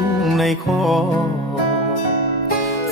งในคอ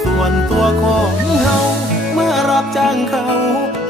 ส่วนตัวของเฮาเมื่อรับจ้างเขา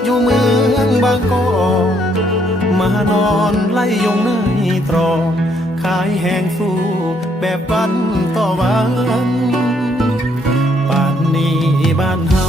อยู่เมืองบางกอกมานอนไล่ยงในตรองขายแหงสู้แบบวันต่อวันป่านนี้บ้านเฮา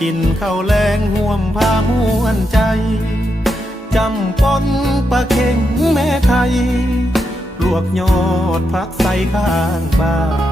กินข้าวแรงห่วมผ้ามวนใจจำปนปลาเค็งแม่ไทย ลวกยอดพักใส่ข้างบ้าน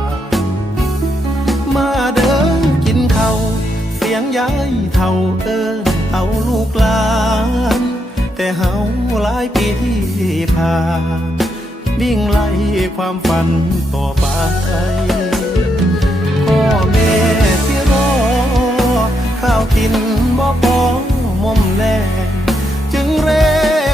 มาเดินกินเขาเสียงยายเท่าเอินเอาลูกหลาน แต่เฮาหลายปีที่ผ่านวิ่งไล่ความฝันต่อไปพ่อแม่ที่รอ ข้าวกินบ่พอมอมแลงจึงเร่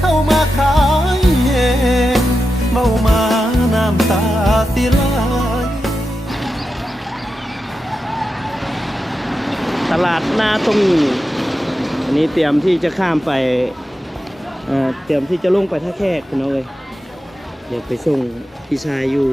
เข้ามาขาย เบ้ามาน้ำตาสิไหลตลาดนาตรงอันนี้เตรียมที่จะข้ามไปเอ่อเตรียมที่จะลงไปท่าแขกคุณน้องเลยเดี๋ยวไปส่งพี่ชายอยู่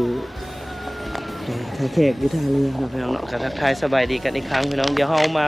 ท่าแขกอยู่ท่าเรือนาะพี่น้องเนาะก็ทักทายสบายดีกันอีกครั้งพี่น้องเดี๋ยวเรามา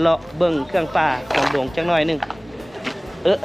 เลาะเบิ่งเครื่องป่าของหลวงจังหน่อยหนึ่งเออ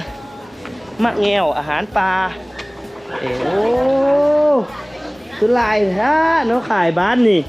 มะแงวอาหารปลา เอ้โอ้คือลายฮะเนาะขายบ้านนี่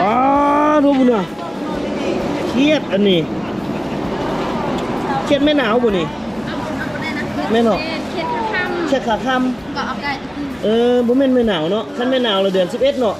ว้าวดูบุญเนาะเครียดอันนี้เครียดไม่หนาวบ่นี่แม่นเนาะเข็ดข้ามเครียดขาค่ก็เอาได้ำเออบ่แม่นไม่หนาวเนาะคันไม่หนาวเราเดือน11เนาะ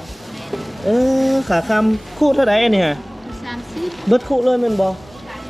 เออขาค่ำคู่เท่าใดอันนี้ฮะสามสิบเบิดคู่เลยแม่นบ่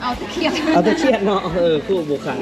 เอาตะเคียบเอาแต่เครียดเนาะเออคู่บ่ขาย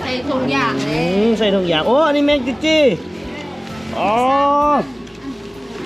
ใส่ทุกอย่างเลอืยมใส่ทุกอย่างโอ้อันนี้แมงจิจี้อ๋อ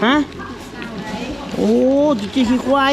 ฮะโอ้จิจี้ขี้ควาย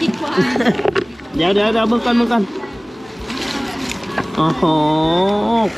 คิดว่าเดี๋ยวเดี๋ยวเดี๋ยวเบิ่งก่อนเบิ่งก่อนอ๋อ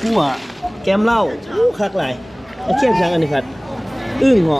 คั่วแกมเหล้าอู้คักหลายเอาเทียบชังอันนี้ครับอึ้งเหรอ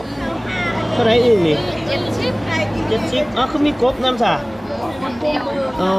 เท่าไหรอึ้งนี่เจ็ดสิบเจ็ดสิบอ๋อคือมีกบน้ำสาคนเดียว อ๋อ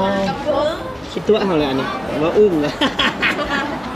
คิดตัวเอาเลยอันนี้ว่าอึ้งเลย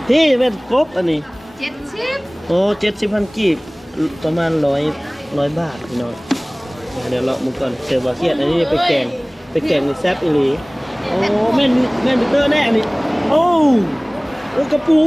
พี่เป็นกบอันนี้เจ็ดสิบโอ้เจ็ดสิบพันกีบประมาณร้อยร้อยบาทพี่น้องเดี๋ยวเรามุกก่อนเจอบาเครียดอันนี้ไปแกงไปแกงในแซบอีหลีโอ้แม่นแม่นบิเตอร์แน่อันนี้โอ้โอ้กระปู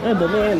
เอ้ยบ่แม่น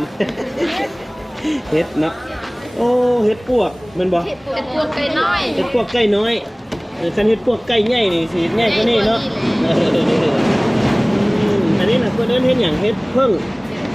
เฮ็ดเนาะโอ้เฮ็ดปวกแม่นบ่เป็นตัวไก่น้อยเฮ็ดปวกไก่น้อย เออคันเฮ็ดปวกไก่ใหญ่นี่สิใหญ่กว่านี้เนาะเอออืมอันนี้น่ะเพิ่นเอิ้นเฮ็ดหยังเฮ็ดเพิ่ง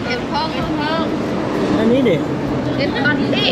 เห็ดพองเห็ดพองอันนี้เด้เห็ดคอนตี้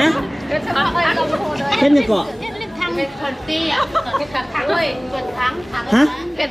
ฮะเห็ดคอนตี้เราพูดเลยเฮ็ดหยังเกาะเห็ดเล็กทางเห็ดคอนตี้อะเห็ดขังด้วยเห็ดทั้งฮะเห็ด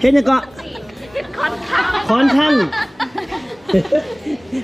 เฮ็ดหยังเกาะเห็ด คอนทั้งคอนทั่ง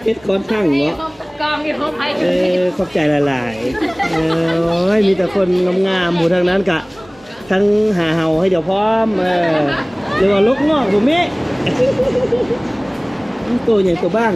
เฮ็ดคอนทั่งเนาะกองอยู่ห้องไผ่เออขอบใจหลายๆเออโอ้ยมีแต่คนงามๆหมู่ทางนั้นกะ ทั้งหาเห่าให้เดี๋ยวพร้อมเออหรือว่าลกงอกผมนี่ตัวอย่างตัวบ้าง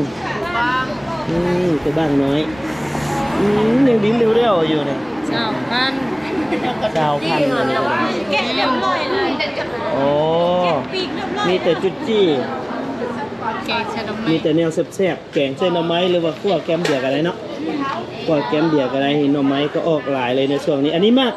บางอืมตัวบ้างน้อยอืมยังดิ้นเร็วๆอยู่เนี่ยเจ้าพัน ดาวพันธุ์เลยแกะเรียบร้อยเลยโอ้มีแต่จุดจี้ แกะชะดมมีแต่แนวแซ่บๆแกงเส้นหน่อไม้หรือว่าคั่วแกมเบียกอะไรเนาะคั่วแกมเบียกอะไรเห็นหน่อไม้ก็ออกหลายเลยในช่วงนี้ อันนี้มาก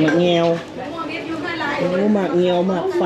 หมักแงวโอ้หมักแงวหมักไฟ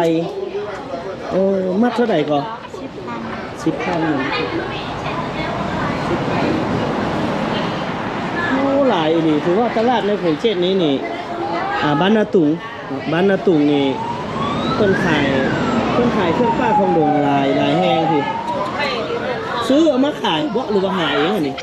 โอ้มากเท่าไหร่ก่อนสิบพันหนึ่งสิบพันโอ้หลายอีนี่ถือว่าตลาดในผงเช็ดนี้นี่อ่าบ้านนาตุงบ้านนาตุงนี่ต้นขายต้นขายเครื่องป้าของดงหลายหลายแห้งพี่ซื้อเอามาขายบ่หรือว่าหายเองอันนี้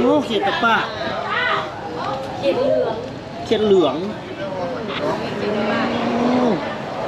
โอ้เขียดตะป้าเขียดเหลือง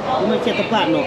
โอ้นี่มันเขียดตะป้าเนาะ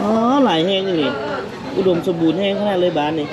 อ๋อหลายแห้งนี่อุดมสมบูรณ์แห้งขนาดเลยบ้านนี่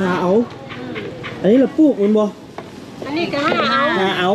หาเอา อันนี้เราปลูกมันบ่อันนี้ก็ห้าเอาหาเอา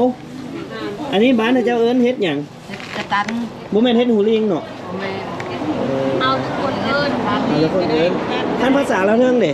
อันนี้บ้านน่ะเจ้าเอิ้นเฮ็ดหยังกระตันบ่แม่นเฮ็ดหูลิงเนาะเอาคนเอิญเอาแล้วคนเอิ้นท่านภาษาละเทิงเด้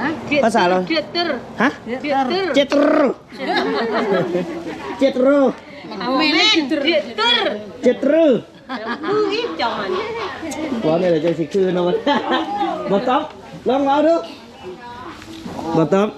ฮภาษาเราเทียเตอร์ฮะเทียเตอร์เจ็ดรูเจ็ดรูเมนเทียเตอร์เจ็ดรูมืออีจอนว่าเนี่ยจะสิคือนะมันบ่ต้องลองเอาดู บ่ต้อง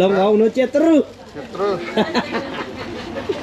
ลองเอาเนาะเจ็ดรู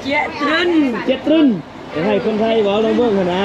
เจียตรึนเจ็ดรุ่นจะให้คนไทยบอกเราเบิ่งหั่นนะ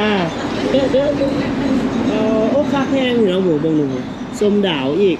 เอาโอ้คักแห้งอยู่เนาะหมูเบิ่งหนึ่งส้มดาวอีก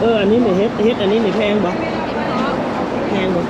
เอออันนี้นี่เฮ็ดเฮ็ดอันนี้นี่แพงบ่แพงบ่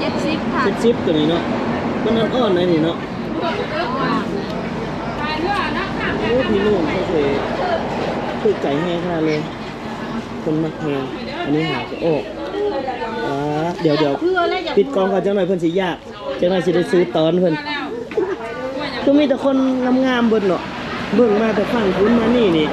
เจ็ดสิบค่ะเจ็ดสิบตัวนี้เนาะมันอ่อนๆเลยนี่เนาะโอ้พี่นุ่มเขาเคยคือไก่แห้งขนาดเลย คนมักแห้งอันนี้หาจะออกอ่าเดี๋ยวเดี๋ยวเพื่อแล้วอย่าปิดกองก่อนจังหน่อยเพิ่นสิยากจังหน่อยสิได้ซื้อตอนเพิ่นคือมีแต่คนงามๆเบิดเนาะเบิ่งมาแต่ฝั่งคุณมานี่นี่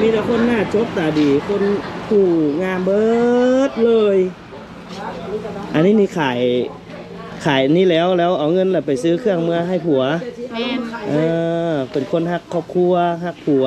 มีแต่คนหน้าจบตาดี คนผู้งามเบิดเลย อันนี้นี่ขายขายนี่แล้วแล้วเอาเงินแหละไปซื้อเครื่องเมื่อให้ผัวแมนเออเป็นคนฮักครอบครัวฮักผัว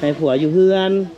ให้ผัวอยู่เฮือนผัวอยู่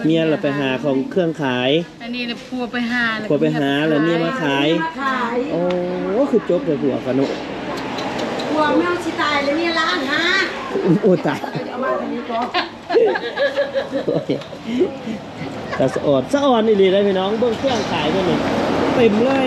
เมืองเมียแหละไปหาของเครื่องขาย อันนี้เนี่ยผัวไปหาแล้วผัวไปหาแล้วเมียมาขาย ขายโอ้คือจบเลยผัวกันเนอะผัวไม่เอาชิตายเลยเนี่ยร้านฮะโอ้ตายโอ้ยแต่สะออดสะออนอีหลีเลยพี่น้องเบิ้งเครื่องขายด้วยนี่เต็มเลย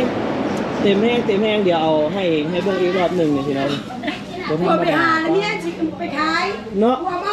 เต็มแห้งเต็มแห้งเดี๋ยวเอาให้ให้เบิ้งอีกรอบหนึ่งนี่พี่น้องบ่ธรรมไปดาหาแล้วเนี่ยจิไปขายเนาะกลัว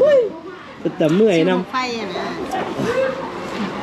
อุ้ยแต่เมื่อยนไฟอะนะ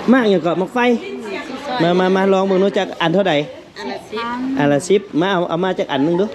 ำมากอย่างกับมักไฟ มามามาลองเบิ่งดูจักอันเท่าไหร่อันละสิบอันละสิบมาเอาเอามาจากอันหนึงดู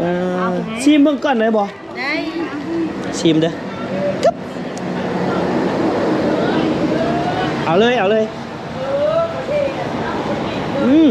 อ่าชิมเบิ่งก่อนได้บ่ได้ชิมเด้อจึ๊บเอาเลยเอาเลยอืม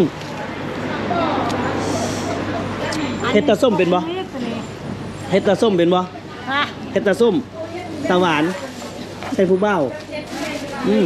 เฮ็ดตาส้มเป็นบ่ เฮ็ดตาส้มเป็นบ่ฮะเฮ็ดตาส้มตาหวานใส่ผู้เบ้าอืม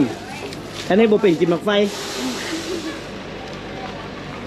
อันนี้บ่เป็นกินหมักไฟ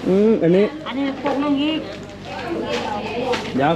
อืมอันนี้ อันนี้พวกนึงอีกเดี๋ยว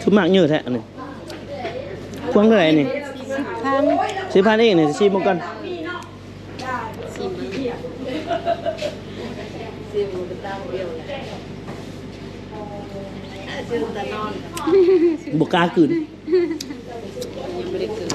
คือหมากเยอะแท้อันนี้ควงเท่าไหร่นี่พันสิบพันเองนี่ชิมมัน ก่อนบุกล้ากืน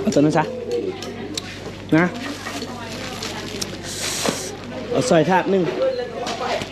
เอาตัวนั้นซะนะเอาซอยถาดหนึ่ง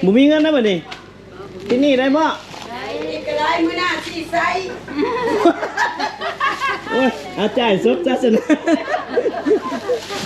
บุมีเงินนะบ่นี่ที่นี่ได้บ่อีกอะไรมือหน้าสี่ไซโอ้ยเอาจ่ายสดจ้าสนะ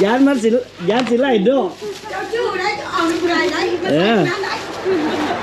ยานมันสิยานสิไล่ดอกเจ้าจู้ได้จะเอาหนึ่งไรได้มาเอใส่อน้ำได้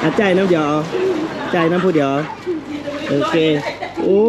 อาจ่ายน้ำเดียวเอาจ่ายน้ำผู้เดียว โอเค โอ้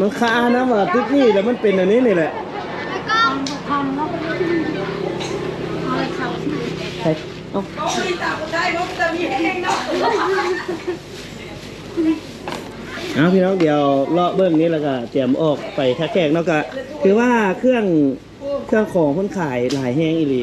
มันคานะว่าติ๊กนี่แล้วมันเป็นอันนี้นี่แหละใช่เอาบอกมีตาคนได้อกจะมีแห้งเนาะเอาพี่น้องเดี๋ยวเลาะเบิ้งนี้แล้วก็เตรียมออกไปท่าแขกเนาะก็คือว่าเครื่องเครื่องของเพิ่นขายหลายแห้งอีหลี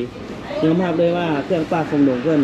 ยอมรับเลยว่าเครื่องปลาคงหลงเพิ่น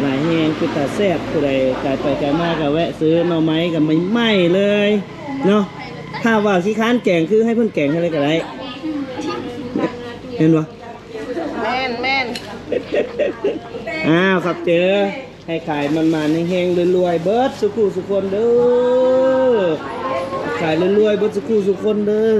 หลายแห้งคือตาแซ่บผู้ใดกายไปกายมาก็แวะซื้อหน่อไม้กันไม่ไหม้เลยเนาะถ้าว่าขี้ค้านแกงคือให้เพิ่นแกงให้เลยก็ได้เห็นบ่แม่นแม่นอ้าวครับเจอให้ขายมันมันๆแห้งๆรวยๆเบิร์ดสุขุสุขคนเด้อขายรวยๆเบิร์ดสุขุสุขคนเด้อ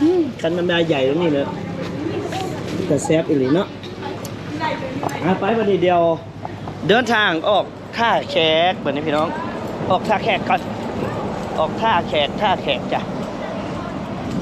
อืมคันมันได้ใหญ่ตรงนี้เนอะแต่แซบอีหลีเนาะอะไปวันนี้เดียว เดินทางออกท่าแขกแบบนี้พี่น้อง ออกท่าแขกก่อน ออกท่าแขกท่าแขกจ้ะ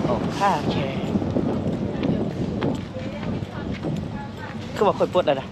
ออกท่าแขกคือว่าค่อยปวดอะไรนะ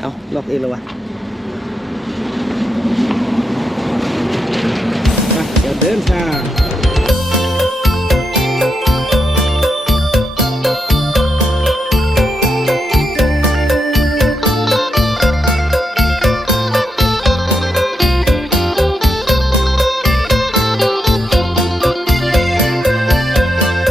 เอาล็อกเองแล้ววะมา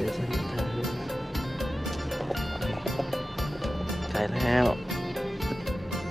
จอสัญญาณตายแล้ว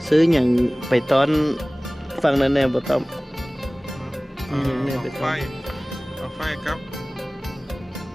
ซื้ออย่างไปตอนฟังนั่นแน่บ่ต้องมีอานไปอเอาไฟกับ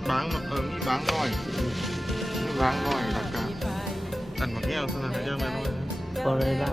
บางเออนี่บางหน่อยบางหน่อยหลักการอัดมาแก้วสนานเยอะไหมน้อยพอเลยละ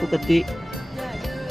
ปกติ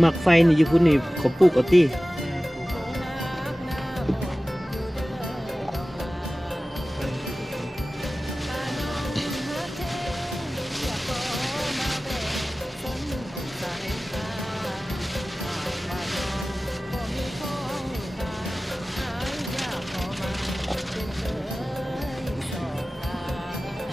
หมักไฟนี่อยู่คนี่ขอปลูกอตี้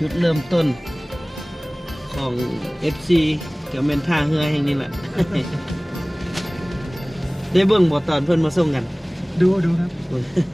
จุดเริ่มต้นของ FC ก็เป็นท่าเรือแห่งนี้แหละ ได้เบิ่งบ่ตอนเพิ่นมาส่งกัน ดูดูครับ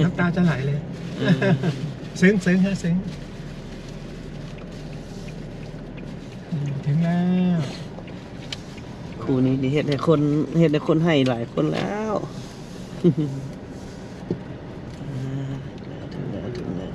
น้ำตาจะไหลเลยเออ ซึ้งซึ้งฮะซึ้งอืมถึงแล้วคู่นี้นี่เฮ็ดให้คนเฮ็ดให้คนให้หลายคนแล้ว อ่าถึงแล้วถึงแล้ว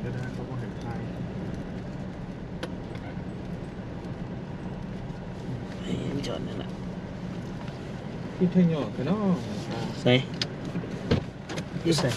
เดี๋ยวนะเขาก็เห็นไฟ ให้เห็นจอดนั่นแหละ พี่เท่งหยอดไปเนาะใส่ยี่ใส่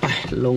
ไปลง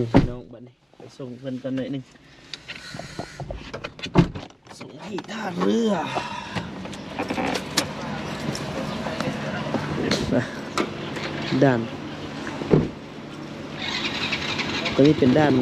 ตรงนี้เป็นด้าน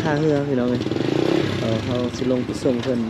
ท่าเรือพี่น้องเลยเออเขาสิลงไปส่งเพิ่น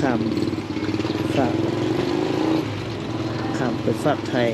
ข้ามฝากข้ามไปฝากไทย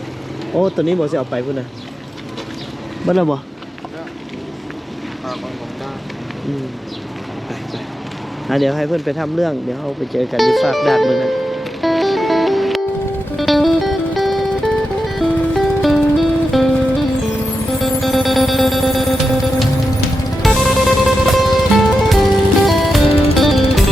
โอ้ตัวนี้บอกจะเอาไปพุ่นนะบ้านเราบ่ตาบางของด้านอืมไปไปอะเดี๋ยวให้เพื่อนไปทำเรื่อง เดี๋ยวเขาไปเจอกันที่ฝากด้านเลยนะ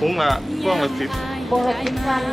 พุงละพ่วงละสิบพวกละสิบพัน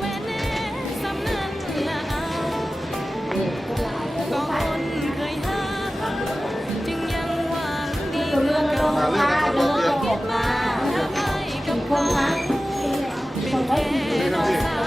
เวเนสำนันเอาก็คนเคยหาจึงยังหวังดีเรื่องเรามาเรื่องนะครับเราเรียนกับคนรักเป็นแค่น้องสาว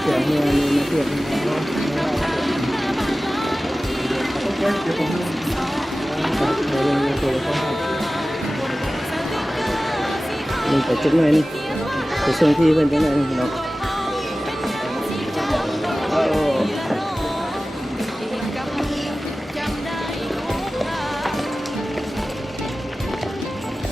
เพื่อน เพื่อนนี่มาเพื่อนลงไปจักหน่อยนี่ไปส่งที่เพื่อนจังหน่อยนี่เนาะ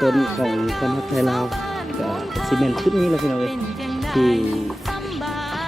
ต้นของความรักไทยลาวกับซีเมนต์ชุดนี้แหละพี่น้องเอ้ยที่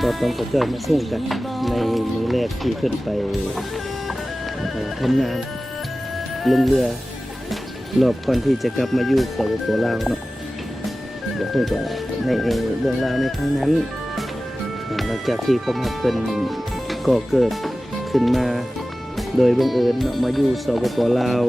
เราต้องกระจอยมาส่งกันในมือแรกที่ขึ้นไปทำงานลงเรือรอบก่อนที่จะกลับมาอยู่สปปลาวเนาะเดี๋ยวคงจะในเรื่องราวในครั้งนั้นหลังจากที่ความรักเป็นก่อเกิดขึ้นมาโดยบังเอิญมาอยู่สปปลาว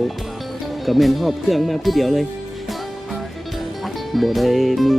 ก็แม่นหอบเครื่องมาผู้เดียวเลย บ่ได้มี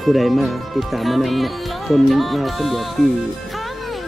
ผู้ใดมาติดตามมานำเนี่ยคนลาคนเดียวที่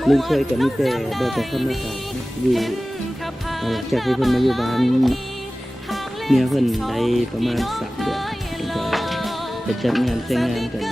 ลุงเคยกับมีแต่บ่แต่คำมาตาอยู่จากที่เพิ่นมาอยู่บ้านเมียเพิ่นได้ประมาณ3เดือนเพิ่นก็ไปจัดงานแต่งงานกัน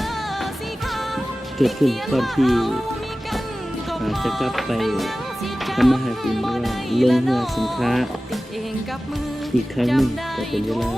เกิดขึ้นก่อนที่จะกลับไปทำมาหากินว่าลงเรือสินค้า อีกครั้งหนึ่งก็เป็นเวลา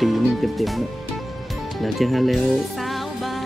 ปีหนึ่งเต็มๆเนาะ หลังจากนั้นแล้ว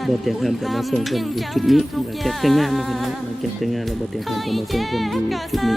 บอเตียงคำก็มาส่งคนอยู่จุดนี้หลังจากแต่งงานมาพี่น้องหลังจากแต่งงานแล้วบอเตียงคำก็มาส่งคนอยู่จุดนี้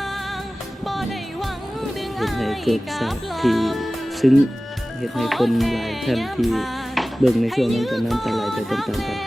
เห็นให้เกิดสาที่ซึ้งเห็นให้คนหลายท่านที่เบิ่งในช่วงนั้นก็น้ำตาไหลไปตามๆกัน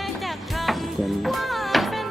ก่อน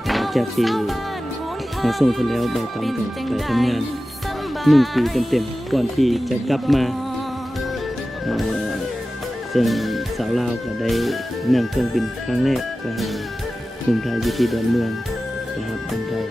หลังจากที่มาส่งคนแล้วบอตามกันไปทำงานหนึ่งปีเต็มๆก่อนที่จะกลับมา ซึ่งสาวลาวก็ได้นั่งเครื่องบินครั้งแรกไปหาหนุ่มไทยอยู่ที่ดอนเมืองนะครับคนไทย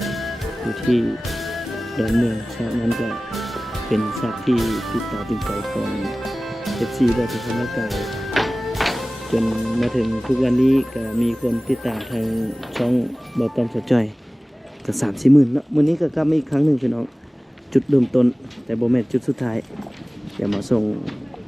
อยู่ที่ดอนเมืองฉากนั้นก็เป็นฉากที่ติดตาติดใจของเอฟซีได้ทุกคนกายจนมาถึงทุกวันนี้ก็มีคนติดตามทางช่องบอตอมสดจอยก็สามสี่หมื่นเนาะวันนี้ก็กลับมาอีกครั้งหนึ่งพี่น้องจุดเริ่มต้น แต่โบแมนจุดสุดท้าย เดี๋ยวมาส่ง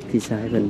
พี่ชายเพิ่น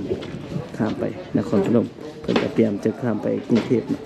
ข้ามไปนครพนมเพิ่นจะเตรียมจะข้ามไปกรุงเทพเนาะ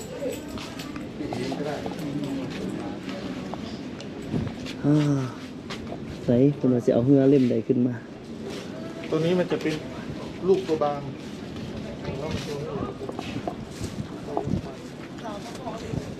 อ่าใส่เพิ่นว่าสิเอาเรือเล่มใดขึ้นมา ตัวนี้มันจะเป็นลูกตัวบาง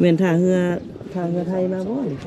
แม่นท่าเรือท่าเรือไทยมาบ่นี่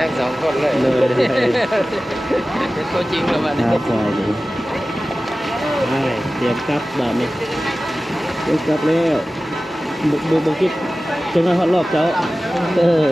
ทั้งสองคนเลยเลยได้เป็นตัวจริงแล้วมันท่าซอยดีได้เตรียมกลับแบบนี้เตรียมกลับแล้วบุกบุกบุกคิดจนมาฮอดรอบเจ้าเออ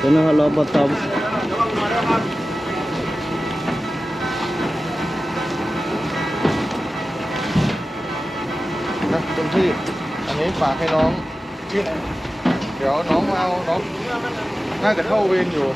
จนมาฮอดรอบบอตอมนะคุณพี่ อันนี้ฝากให้น้องชื่ออะไรเดี๋ยวน้องมาเอาน้อง น่าจะเข้าเวรอยู่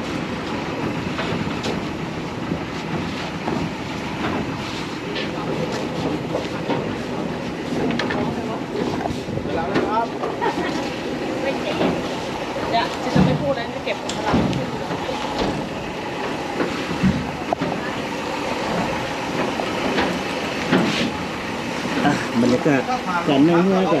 อะบรรยากาศการนั่งเรือก็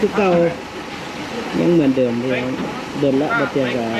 คือเก่ายังเหมือนเดิมเลยเดินละบัดเจียกับ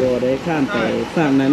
บได้ข้ามไปฝั่งนั้น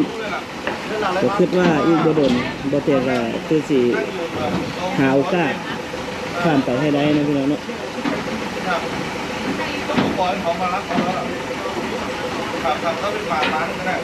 ก็คิดว่าอีกบ่โดนบัดเจียกบคือสิหาโอกาสข้ามไปให้ได้นะพี่น้องเนาะต้องปล่อยเขามารับเขาแล้วขับขับเข้าไปฝากร้านก็ได้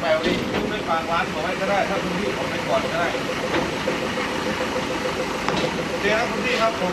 แปลว่าไปฝากร้านขาไว้ก็ได้ ถ้าคุณพี่ขอไปก่อนก็ได้ เดี๋ยวนะคุณพี่ครับผม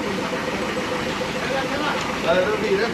เออดูดีนะ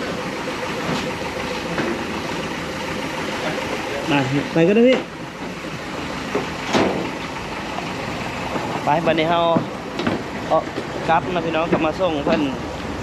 ไปไปก็ได้พี่ ไปบัดนี้เฮาเอากลับมาพี่น้องกลับมาส่งเพิ่นไป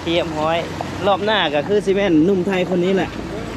เทียมห้อย รอบหน้าก็คือซีเมนต์หนุ่มไทยคนนี้แหละ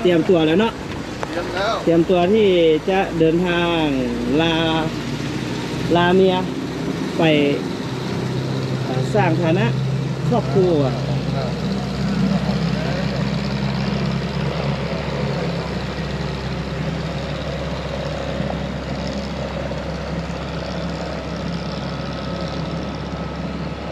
เตรียมตัวแล้วเนาะ เรียนแล้ว เตรียมตัวที่จะเดินทางลาลาเมีย ไปสร้างฐานะครอบครัว